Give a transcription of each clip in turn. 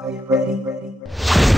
Are you ready? ready? Memories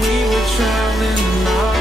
we were traveling mountains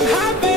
I'm happy.